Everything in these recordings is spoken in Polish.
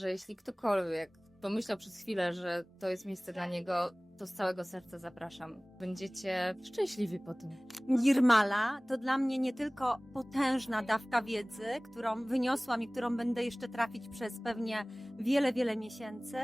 że jeśli ktokolwiek pomyślał przez chwilę, że to jest miejsce dla niego, to z całego serca zapraszam. Będziecie szczęśliwi po tym. Nirmala to dla mnie nie tylko potężna dawka wiedzy, którą wyniosłam i którą będę jeszcze trafić przez pewnie wiele, wiele miesięcy,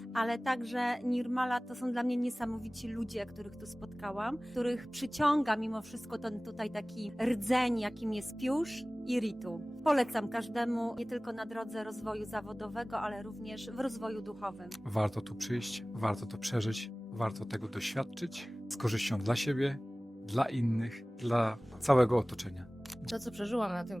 ale także Nirmala to są dla mnie niesamowici ludzie, których tu spotkałam, których przyciąga mimo wszystko ten tutaj taki rdzeń, jakim jest Piusz i Ritu. Polecam każdemu nie tylko na drodze rozwoju zawodowego, ale również w rozwoju duchowym. Warto tu przyjść, warto to przeżyć, warto tego doświadczyć z korzyścią dla siebie, dla innych, dla całego otoczenia. To, co przeżyłam na tym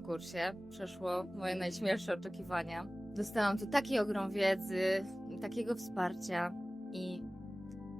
kursie, przeszło moje najśmielsze oczekiwania. Dostałam tu taki ogrom wiedzy, takiego wsparcia i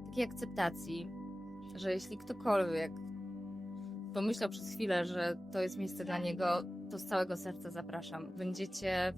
takiej akceptacji, że jeśli ktokolwiek pomyślał przez chwilę, że to jest miejsce dla niego, to z całego serca zapraszam. Będziecie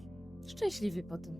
szczęśliwi po tym.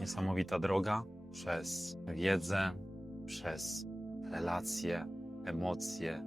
Niesamowita droga przez wiedzę, przez relacje, emocje.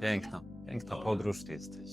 Piękna, piękna podróż. Ty jesteś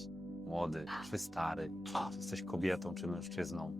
młody, czy stary, czy jesteś kobietą, czy mężczyzną.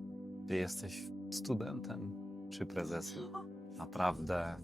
Ty jesteś studentem, czy prezesem. Naprawdę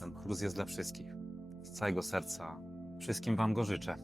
ten kurs jest dla wszystkich. Z całego serca wszystkim Wam go życzę.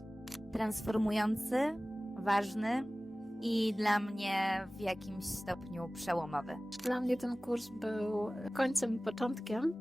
transformujący, ważny i dla mnie w jakimś stopniu przełomowy. Dla mnie ten kurs był końcem i początkiem.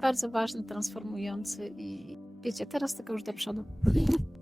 Bardzo ważny, transformujący i wiecie, teraz tylko już do przodu.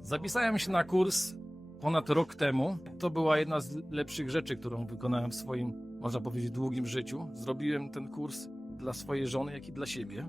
Zapisałem się na kurs ponad rok temu. To była jedna z lepszych rzeczy, którą wykonałem w swoim, można powiedzieć, długim życiu. Zrobiłem ten kurs dla swojej żony, jak i dla siebie.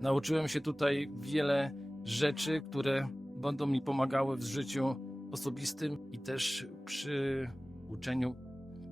Nauczyłem się tutaj wiele rzeczy, które będą mi pomagały w życiu osobistym i też przy uczeniu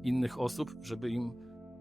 innych osób, żeby im,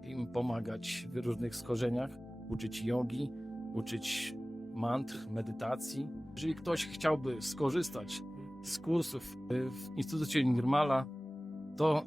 im pomagać w różnych skorzeniach, uczyć jogi, uczyć mantr, medytacji. Jeżeli ktoś chciałby skorzystać z kursów y, w Instytucie Nirmala, to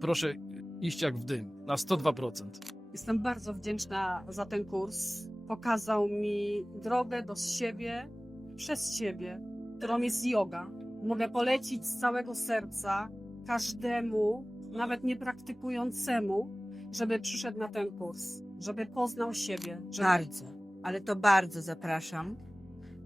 proszę iść jak w dym, na 102%. Jestem bardzo wdzięczna za ten kurs. Pokazał mi drogę do siebie, przez siebie, którą jest yoga. Mogę polecić z całego serca każdemu, nawet niepraktykującemu, żeby przyszedł na ten kurs, żeby poznał siebie. Żeby... Bardzo, ale to bardzo zapraszam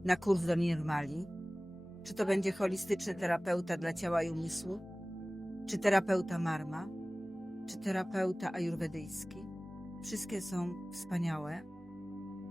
na kurs do Nirmali. Czy to będzie holistyczny terapeuta dla ciała i umysłu, czy terapeuta marma, czy terapeuta ajurwedyjski. Wszystkie są wspaniałe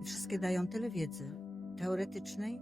wszystkie dają tyle wiedzy teoretycznej,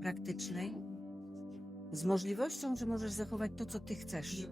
praktycznej, z możliwością, że możesz zachować to, co ty chcesz.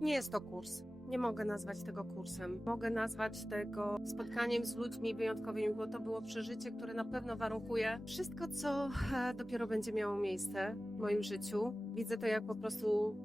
Nie jest to kurs. Nie mogę nazwać tego kursem. Mogę nazwać tego spotkaniem z ludźmi wyjątkowymi, bo to było przeżycie, które na pewno warunkuje wszystko, co e, dopiero będzie miało miejsce w moim życiu. Widzę to jak po prostu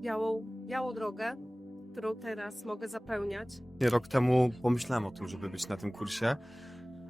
białą, białą drogę, którą teraz mogę zapełniać. Rok temu pomyślałem o tym, żeby być na tym kursie,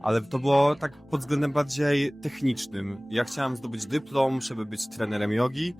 ale to było tak pod względem bardziej technicznym. Ja chciałem zdobyć dyplom, żeby być trenerem jogi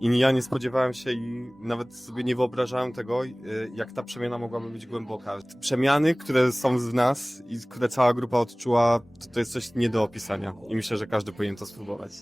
i ja nie spodziewałem się i nawet sobie nie wyobrażałem tego, y, jak ta przemiana mogłaby być głęboka. Przemiany, które są w nas i które cała grupa odczuła, to, to jest coś nie do opisania i myślę, że każdy powinien to spróbować.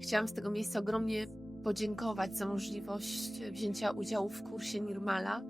Chciałam z tego miejsca ogromnie podziękować za możliwość wzięcia udziału w kursie Nirmala.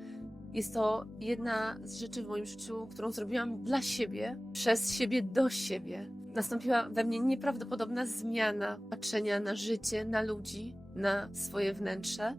Jest to jedna z rzeczy w moim życiu, którą zrobiłam dla siebie, przez siebie do siebie. Nastąpiła we mnie nieprawdopodobna zmiana patrzenia na życie, na ludzi, na swoje wnętrze.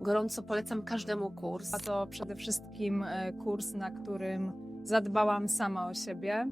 Gorąco polecam każdemu kurs. A to przede wszystkim e, kurs, na którym zadbałam sama o siebie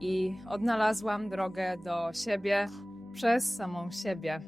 i odnalazłam drogę do siebie przez samą siebie.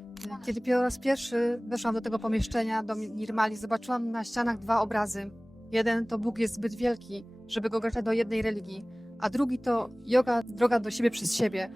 Kiedy po raz pierwszy weszłam do tego pomieszczenia, do Nirmali, zobaczyłam na ścianach dwa obrazy. Jeden to Bóg jest zbyt wielki, żeby go ograniczać do jednej religii, a drugi to yoga, droga do siebie przez siebie.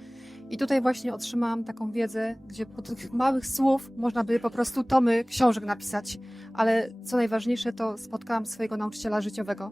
I tutaj właśnie otrzymałam taką wiedzę, gdzie po tych małych słów można by po prostu tomy książek napisać. Ale co najważniejsze, to spotkałam swojego nauczyciela życiowego.